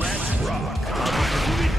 Let's rock our body.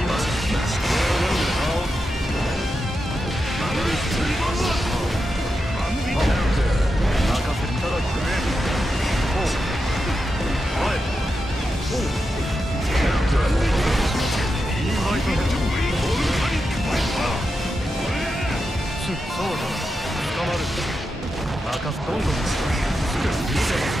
ンゴにして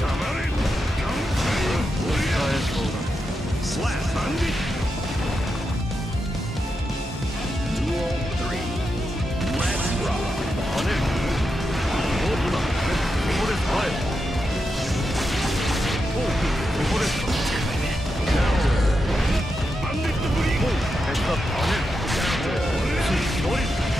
黙れ Slash, Bundy!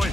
や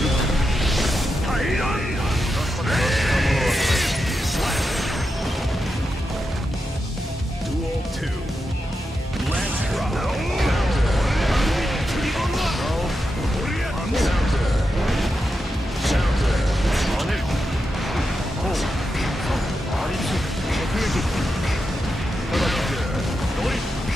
るか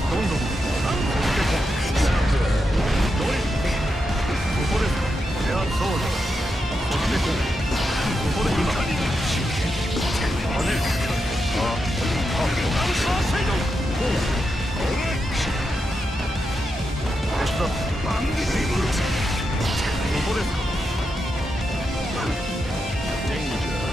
どんどん。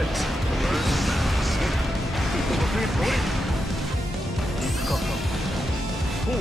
れ行くかほう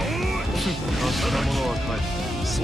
確かなものは返す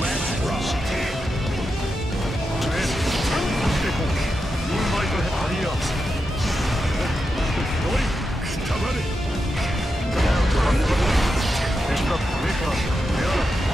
Let's rock!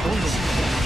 どんどん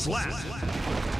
Slap! Slap.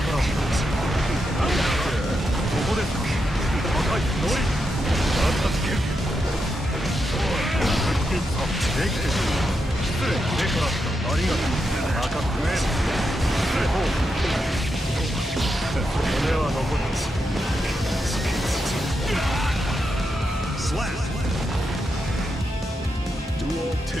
Duel 2.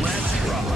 Let's rock.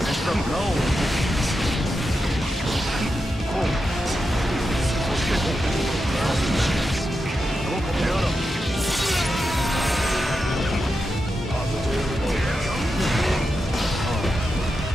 Let them know.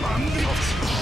Bandit!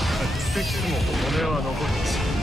敵も骨は残り